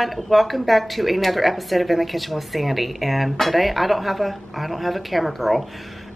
everyone, welcome back to another episode of In the Kitchen with Sandy. And today I don't have a I don't have a camera girl.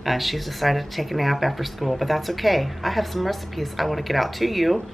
Uh, she's decided to take a nap after school, but that's okay. I have some recipes I want to get out to you.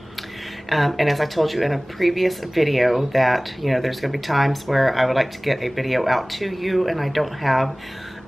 Um, and as I told you in a previous video that, you know, there's going to be times where I would like to get a video out to you and I don't have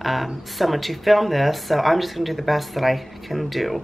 um, someone to film this, so I'm just going to do the best that I can do.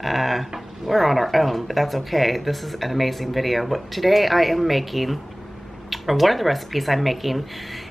Uh, we're on our own, but that's okay. This is an amazing video. But today I am making, or one of the recipes I'm making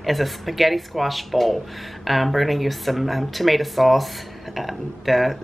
is a spaghetti squash bowl. Um, we're to use some um, tomato sauce, um, the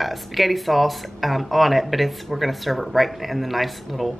uh, spaghetti sauce um, on it, but it's we're to serve it right in the nice little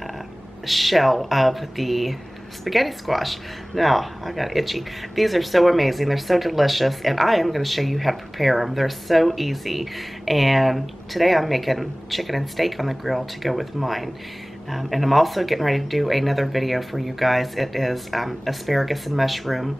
uh, shell of the spaghetti squash. Now, I got itchy. These are so amazing. They're so delicious, and I am going to show you how to prepare them. They're so easy, and today I'm making chicken and steak on the grill to go with mine. Um, and I'm also getting ready to do another video for you guys. It is um, asparagus and mushroom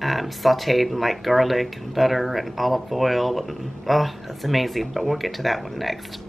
um, sauteed in like garlic and butter and olive oil. And oh, that's amazing. But we'll get to that one next.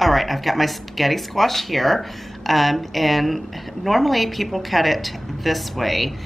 All right, I've got my spaghetti squash here. Um, and normally people cut it this way,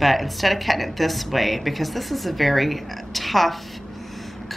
but instead of cutting it this way, because this is a very tough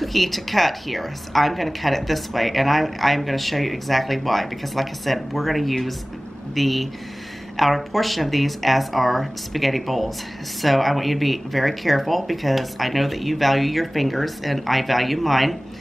cookie to cut here, so I'm gonna cut it this way, and I, I'm gonna show you exactly why, because like I said, we're gonna use the outer portion of these as our spaghetti bowls. So I want you to be very careful because I know that you value your fingers and I value mine.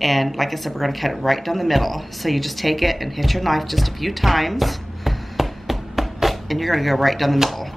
And like I said, we're gonna cut it right down the middle. So you just take it and hit your knife just a few times and you're gonna go right down the middle.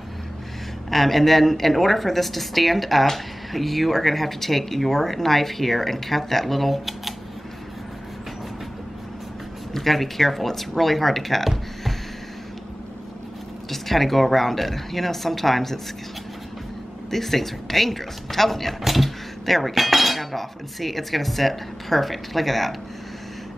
Um, and then in order for this to stand up, you are gonna have to take your knife here and cut that little, you've gotta be careful, it's really hard to cut. Just kind of go around it. You know, sometimes it's, these things are dangerous, I'm telling you. There we go, got it off. And see, it's gonna sit perfect, look at that.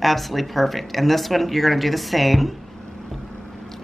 Absolutely perfect. And this one, you're gonna do the same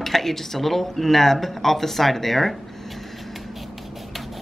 cut you just a little nub off the side of there.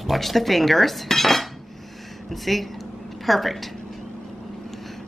Watch the fingers. And see, perfect.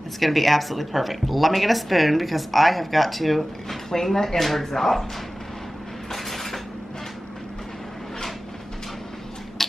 It's gonna be absolutely perfect. Let me get a spoon because I have got to clean the innards out.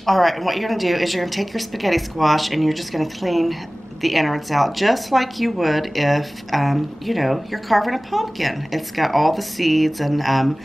All right, and what you're gonna do is you're gonna take your spaghetti squash and you're just gonna clean the innards out just like you would if, um, you know, you're carving a pumpkin. It's got all the seeds and um,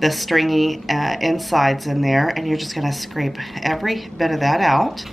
the stringy uh, insides in there and you're just gonna scrape every bit of that out.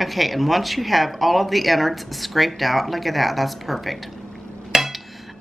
Okay, and once you have all of the innards scraped out, look at that, that's perfect.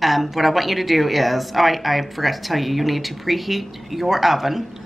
Um, what I want you to do is, oh, I, I, forgot to tell you, you need to preheat your oven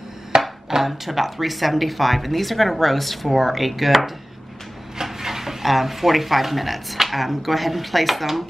um, to about 375 and these are gonna roast for a good um, 45 minutes. Um, go ahead and place them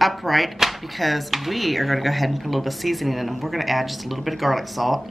upright because we are going to go ahead and put a little bit of seasoning in them. We're going to add just a little bit of garlic salt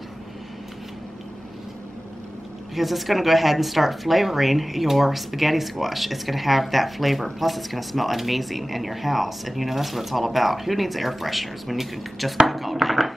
because it's going to go ahead and start flavoring your spaghetti squash. It's going to have that flavor. Plus, it's going to smell amazing in your house. And you know, that's what it's all about. Who needs air fresheners when you can just cook all day?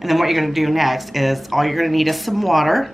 And then what you're going to do next is all you're going to need is some water.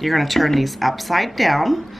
You're going to turn these upside down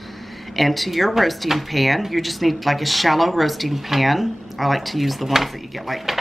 into your roasting pan. You just need like a shallow roasting pan. I like to use the ones that you get like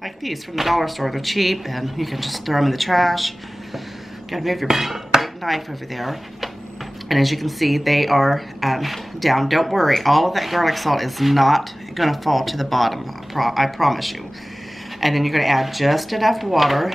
like these from the dollar store. They're cheap and you can just throw them in the trash. Gotta move your knife over there. And as you can see, they are um, down. Don't worry, all of that garlic salt is not gonna fall to the bottom, I, pro I promise you. And then you're gonna add just enough water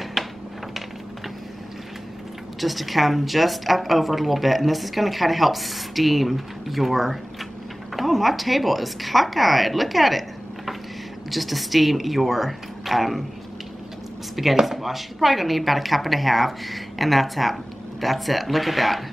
just to come just up over a little bit. And this is gonna kind of help steam your, oh, my table is cockeyed. Look at it. Just to steam your um, spaghetti squash. You're probably gonna need about a cup and a half. And that's it. That's it. Look at that.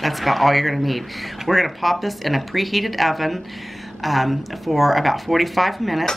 That's about all you're gonna need. We're gonna pop this in a preheated oven um, for about 45 minutes.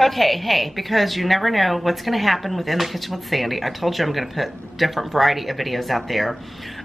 Okay, hey, because you never know what's going to happen within the kitchen with Sandy. I told you I'm going to put different variety of videos out there.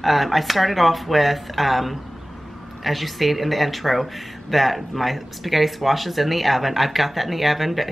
Um, I started off with, um, as you see in the intro, that my spaghetti squash is in the oven. I've got that in the oven, but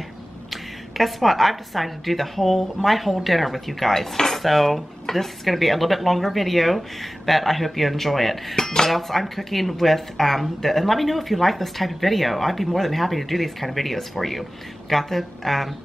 guess what? I've decided to do the whole, my whole dinner with you guys. So this is going to be a little bit longer video, but I hope you enjoy it. What else I'm cooking with, um, the, and let me know if you like this type of video. I'd be more than happy to do these kind of videos for you. Got the, um,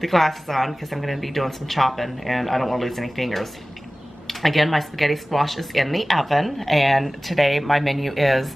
the glasses on because I'm going to be doing some chopping and I don't want to lose any fingers. Again, my spaghetti squash is in the oven, and today my menu is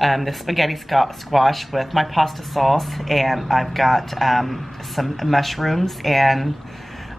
um, the spaghetti squash with my pasta sauce, and I've got um, some mushrooms, and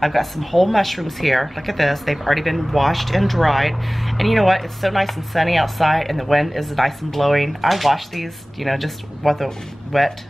I've got some whole mushrooms here. Look at this. They've already been washed and dried, and you know what? It's so nice and sunny outside, and the wind is nice and blowing. I wash these, you know, just with a wet,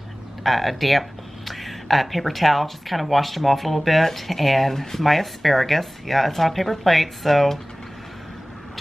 uh, damp uh, paper towel, just kind of washed them off a little bit, and my asparagus, yeah, it's on paper plates, so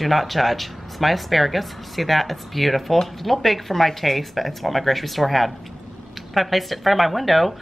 do not judge. It's my asparagus. See that? It's beautiful. A little big for my taste, but it's what my grocery store had. I placed it in front of my window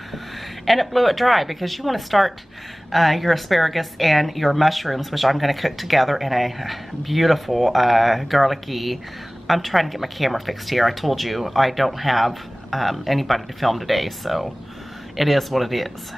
and it blew it dry because you want to start uh, your asparagus and your mushrooms, which I'm going to cook together in a beautiful uh, garlicky. I'm trying to get my camera fixed here. I told you I don't have um, anybody to film today, so it is what it is.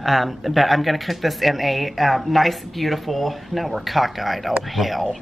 Um, but I'm going to cook this in a um, nice, beautiful, now we're cockeyed, oh hell.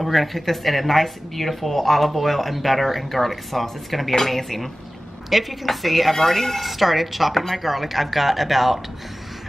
We're to cook this in a nice, beautiful olive oil and butter and garlic sauce. It's to be amazing. If you can see, I've already started chopping my garlic. I've got about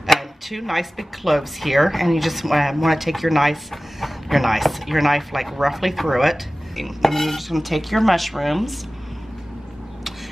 uh, two nice big cloves here. And you just uh, want to take your nice, your nice, your knife like roughly through it. And you're just to take your mushrooms.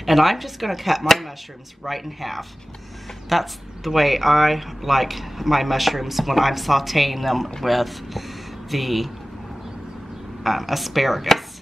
And I'm just to cut my mushrooms right in half. That's the way I like my mushrooms when I'm sauteing them with the um, asparagus.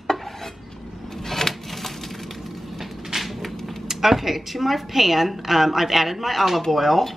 Okay, to my pan, um, I've added my olive oil.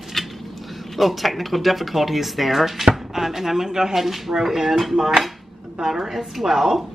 Little technical difficulties there. Um, and I'm going to go ahead and throw in my butter as well.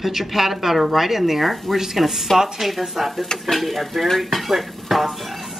Put your pat of butter right in there. We're just going to saute this up. This is going to be a very quick process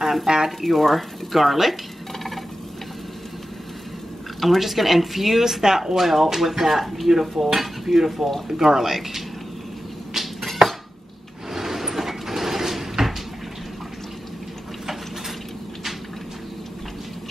um, add your garlic. And we're just going to infuse that oil with that beautiful, beautiful garlic.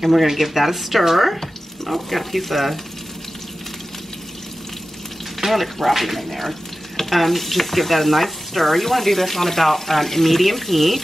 And we're going to give that a stir. Oh, got a piece of garlic wrapping in there. Um, just give that a nice stir. You want to do this on about um, medium heat.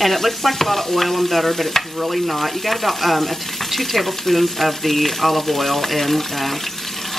And it looks like a lot of oil and butter, but it's really not. You got about um, two tablespoons of the olive oil and uh,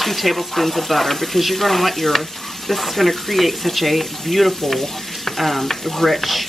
two tablespoons of butter because you're going to want your, this is going to create such a beautiful, um, rich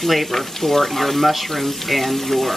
flavor for your mushrooms and your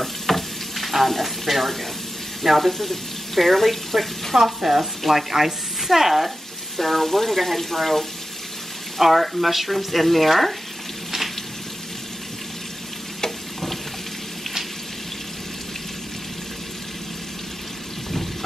um, asparagus. Now this is a fairly quick process, like I said, so we're going to go ahead and throw our mushrooms in there.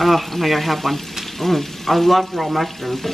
Oh, my god, I have one. Mm, I love raw mushrooms.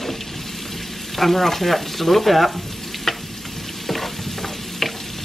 I'm going to put it just a little bit.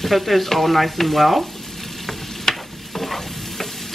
Cook those all nice and well.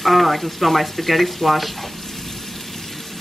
Oh, I can smell my spaghetti squash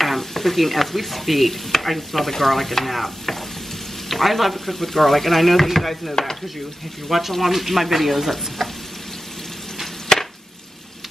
um, cooking as we speak. I can smell the garlic in that. I love to cook with garlic, and I know that you guys know that because you, if you watch all my videos, that's,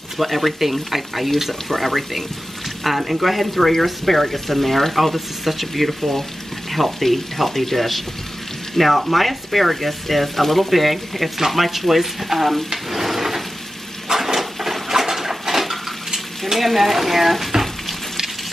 that's what everything, I, I use it for everything. Um, and go ahead and throw your asparagus in there. Oh, this is such a beautiful, healthy, healthy dish. Now, my asparagus is a little big. It's not my choice. Um, give me a minute here.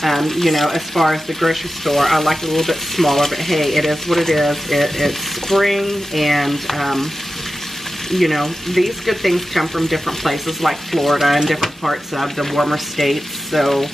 Um, you know, as far as the grocery store, I like it a little bit smaller, but hey, it is what it is. It, it's spring and, um, you know, these good things come from different places like Florida and different parts of the warmer states. So,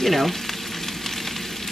you know,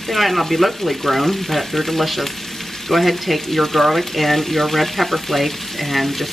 they might not be locally grown, but they're delicious. Go ahead and take your garlic and your red pepper flakes and just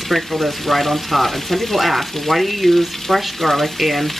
sprinkle this right on top. And some people ask, well, why do you use fresh garlic and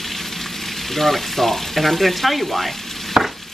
garlic salt? And I'm going to tell you why.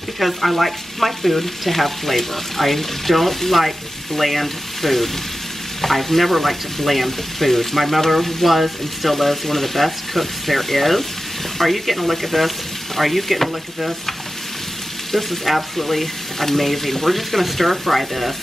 Because I like my food to have flavor. I don't like bland food. I've never liked bland food. My mother was and still is one of the best cooks there is. Are you getting a look at this? Are you getting a look at this? This is absolutely amazing. We're just going to stir fry this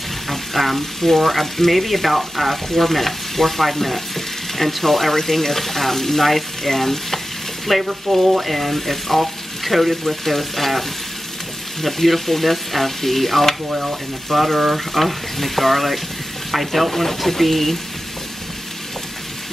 um, for uh, maybe about uh, four minutes, four or five minutes, until everything is um, nice and flavorful and it's all coated with those um, the beautifulness of the olive oil and the butter oh, and the garlic. I don't want it to be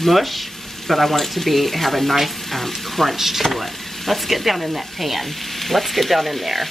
mush, but I want it to be have a nice um, crunch to it. Let's get down in that pan. Let's get down in there.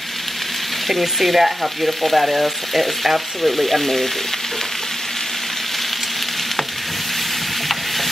Can you see that, how beautiful that is? It is absolutely amazing.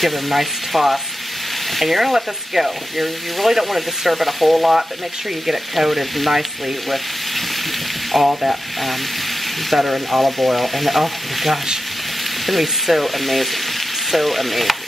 Give it a nice toss. And you're going to let this go. You're, you really don't want to disturb it a whole lot, but make sure you get it coated nicely with all that um, butter and olive oil. And oh my gosh, it's going to be so amazing. So amazing.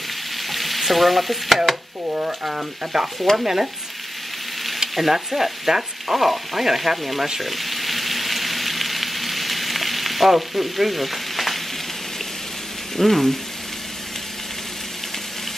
So we're going to let this go for um, about four minutes. And that's it. That's all. I gotta have me a mushroom. Oh, Jesus. Mmm.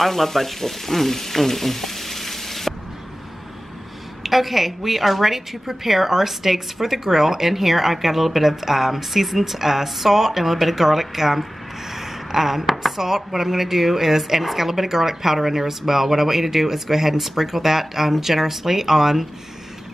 I love vegetables. Mmm, mmm, mmm. Okay, we are ready to prepare our steaks for the grill. In here, I've got a little bit of um, seasoned uh, salt and a little bit of garlic um, um, salt. What I'm going to do is, and it's got a little bit of garlic powder in there as well. What I want you to do is go ahead and sprinkle that um, generously on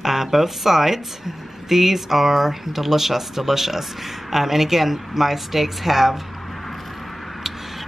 uh, both sides. These are delicious, delicious. Um, and again, my steaks have,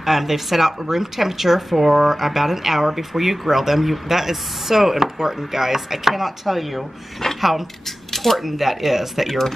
um, they've set out room temperature for about an hour before you grill them. You, that is so important, guys. I cannot tell you how important that is, that your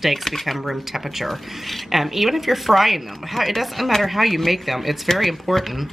steaks become room temperature. Um, even if you're frying them, how, it doesn't matter how you make them, it's very important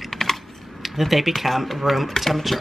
that they become room temperature.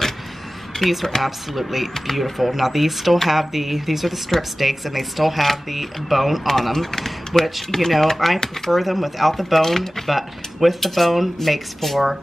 These are absolutely beautiful. Now these still have the, these are the strip steaks and they still have the bone on them, which, you know, I prefer them without the bone, but with the bone makes for,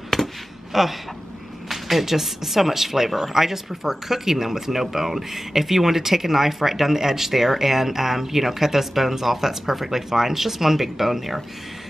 it just so much flavor. I just prefer cooking them with no bone. If you want to take a knife right down the edge there and, um, you know, cut those bones off, that's perfectly fine. It's just one big bone there.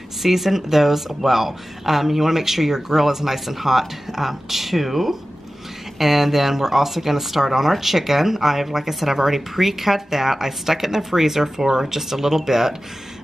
Season those well. Um, you want to make sure your grill is nice and hot um, too. And then we're also going to start on our chicken. I've, like I said, I've already pre-cut that. I stuck it in the freezer for just a little bit,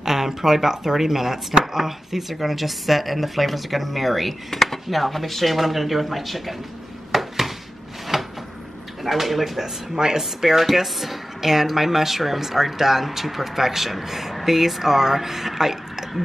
um, probably about 30 minutes. Now, oh, these are going to just sit and the flavors are going to marry. Now, let me show you what I'm going to do with my chicken. And I want you to look at this. My asparagus and my mushrooms are done to perfection. These are, I,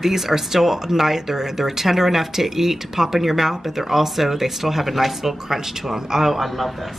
these are still nice. They're, they're tender enough to eat, to pop in your mouth, but they're also, they still have a nice little crunch to them. Oh, I love this.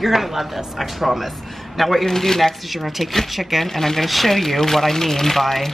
You're gonna love this, I promise. Now what you're gonna do next is you're gonna take your chicken and I'm gonna show you what I mean by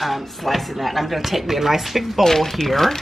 um, slicing that. And I'm gonna take me a nice big bowl here.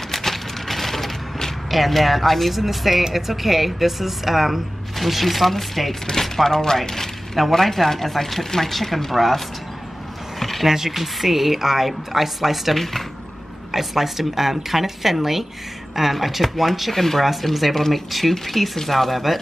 And then I'm using the same, it's okay. This is, um, was used on the steaks, but it's quite all right. Now what I done is I took my chicken breast and as you can see, I, I sliced them, I sliced them um, kind of thinly. Um, I took one chicken breast and was able to make two pieces out of it.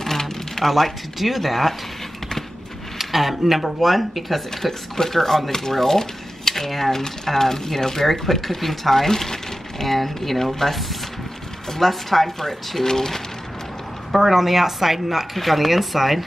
Um, I like to do that. Um, number one, because it cooks quicker on the grill and, um, you know, very quick cooking time and, you know, less, less time for it to burn on the outside and not cook on the inside.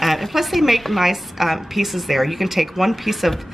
Uh, and plus they make nice um, pieces there. You can take one piece of,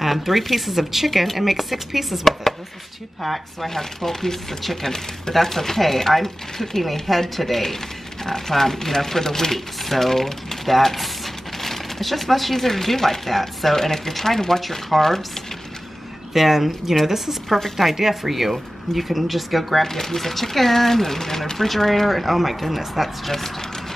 um, three pieces of chicken and make six pieces with it. This is two packs, so I have 12 pieces of chicken, but that's okay. I'm cooking ahead today, uh, from, you know, for the week. So that's, it's just much easier to do like that. So, and if you're trying to watch your carbs, then, you know, this is a perfect idea for you. You can just go grab a piece of chicken and in the refrigerator, and oh my goodness, that's just,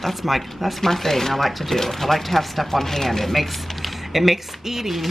that's my that's my thing I like to do. I like to have stuff on hand. It makes it makes eating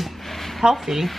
healthy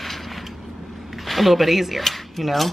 a little bit easier, you know.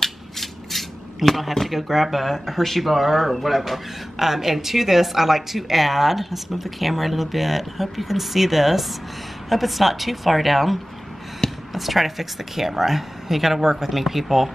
You don't have to go grab a Hershey bar or whatever. Um, and to this, I like to add, let's move the camera a little bit. Hope you can see this. Hope it's not too far down. Let's try to fix the camera. You gotta work with me, people.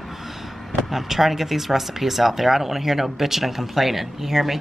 I'm trying to get these recipes out there. I don't want to hear no bitching and complaining. You hear me?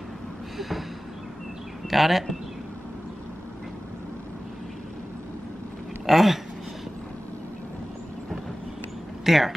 Got it? There.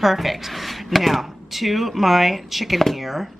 Perfect. Now, to my chicken here,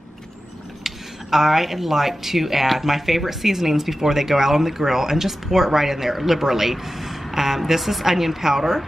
I like to add my favorite seasonings before they go out on the grill and just pour it right in there liberally. Um, this is onion powder.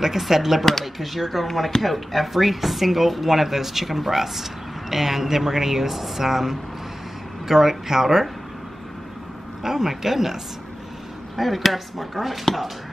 Like I said, liberally, because you're going to want to coat every single one of those chicken breasts. And then we're going to use some garlic powder. Oh my goodness. I gotta grab some more garlic powder.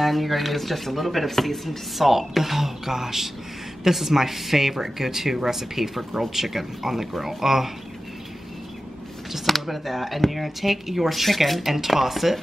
Then you're gonna use just a little bit of seasoned salt. Oh gosh, this is my favorite go-to recipe for grilled chicken on the grill. Oh, just a little bit of that. And you're gonna take your chicken and toss it.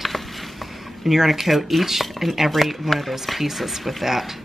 And you're gonna coat each and every one of those pieces with that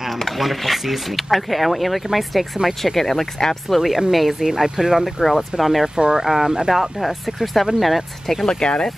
um, wonderful seasoning. Okay, I want you to look at my steaks and my chicken. It looks absolutely amazing. I put it on the grill. It's been on there for um, about uh, six or seven minutes. Take a look at it.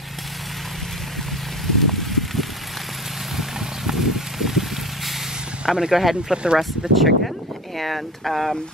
I'm gonna go ahead and flip the rest of the chicken and um,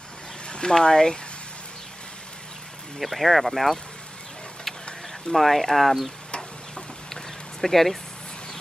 my, let me get my hair out of my mouth, my um, spaghetti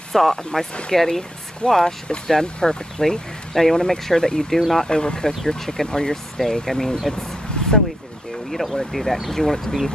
sauce, my spaghetti squash is done perfectly. Now you want to make sure that you do not overcook your chicken or your steak. I mean, it's so easy to do. You don't want to do that because you want it to be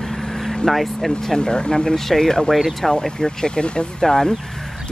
nice and tender. And I'm going to show you a way to tell if your chicken is done.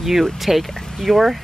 You take your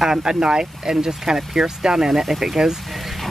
um, a knife and just kind of pierce down in it. If it goes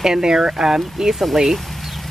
in there um, easily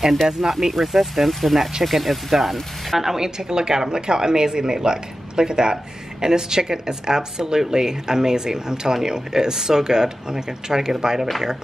and does not meet resistance, then that chicken is done. And I want you to take a look at them. Look how amazing they look. Look at that. And this chicken is absolutely amazing. I'm telling you, it is so good. Let me try to get a bite of it here.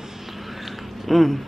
Mmm.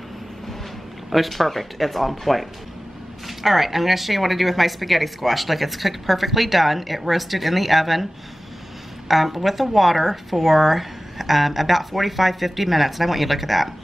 It's perfect. It's on point. All right, I'm gonna show you what to do with my spaghetti squash. Look, it's cooked perfectly done. It roasted in the oven um, with the water for um, about 45, 50 minutes. And I want you to look at that.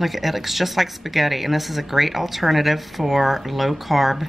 Look, it looks just like spaghetti. And this is a great alternative for low carb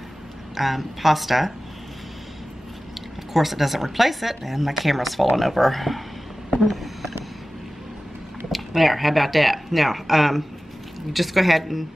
um, pasta Of course it doesn't replace it and my camera's falling over. There, how about that? Now, um, just go ahead and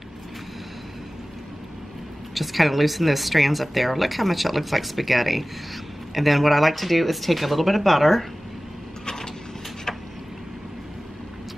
just kind of loosen those strands up there. Look how much it looks like spaghetti. And then what I like to do is take a little bit of butter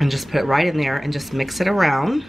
and just put it right in there and just mix it around.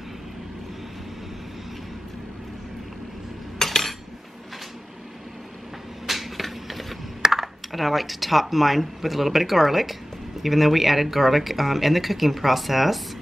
And I like to top mine with a little bit of garlic, even though we added garlic um, in the cooking process.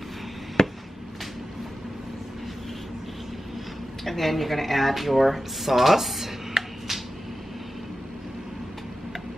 And then you're gonna add your sauce.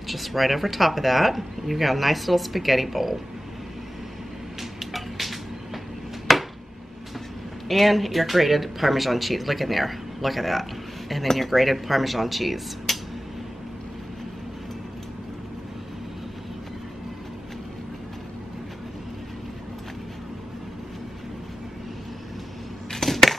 Just right over top of that. You've got a nice little spaghetti bowl. And your grated Parmesan cheese. Look in there. Look at that. And then your grated Parmesan cheese.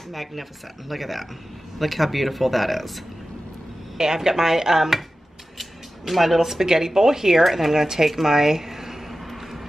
magnificent. Look at that. Look how beautiful that is. Okay, I've got my um, my little spaghetti bowl here, and I'm to take my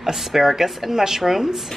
asparagus and mushrooms.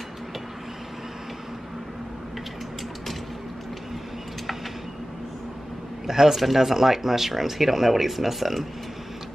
Husband doesn't like mushrooms. He don't know what he's missing.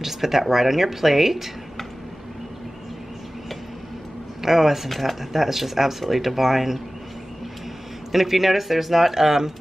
Just put that right on your plate. Oh, isn't that, that is just absolutely divine. And if you notice, there's not um,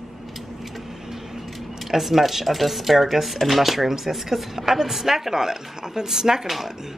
as much of the asparagus and mushrooms. It's because I've been snacking on it. I've been snacking on it.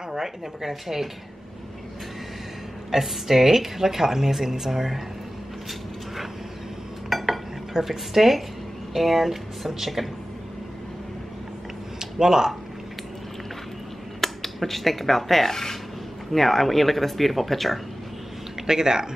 All right, and then we're to take a steak. Look how amazing these are. Perfect steak and some chicken. Voila. What you think about that? Now, I want you to look at this beautiful picture. Look at that.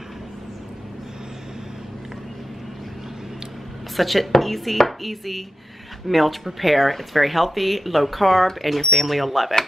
Such an easy, easy meal to prepare. It's very healthy, low carb, and your family will love it.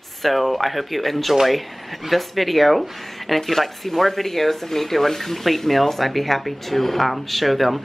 So I hope you enjoy this video. And if you'd like to see more videos of me doing complete meals, I'd be happy to um, show them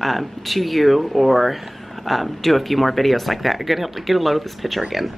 um, to you or um, do a few more videos like that. Get a, get a load of this picture again.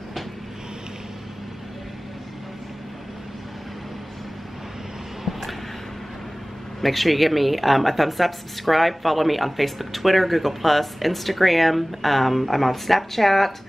Make sure you give me um, a thumbs up, subscribe, follow me on Facebook, Twitter, Google+, Instagram. Um, I'm on Snapchat.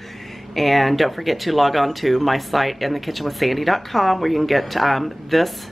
And don't forget to log on to my site inthekitchenwithsandy.com where you can get um, this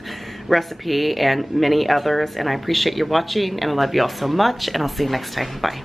recipe and many others. And I appreciate you watching and I love you all so much. And I'll see you next time. Bye.